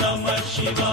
நம சிவா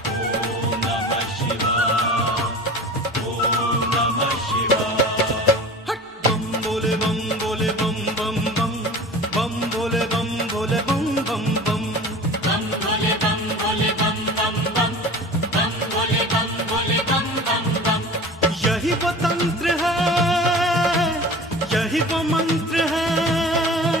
यही वो मंत्र है।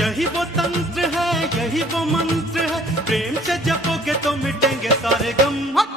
यही वो तंत्र है, यही वो मंत्र है। प्रेम से जपोगे तो मिटेंगे सारे गम।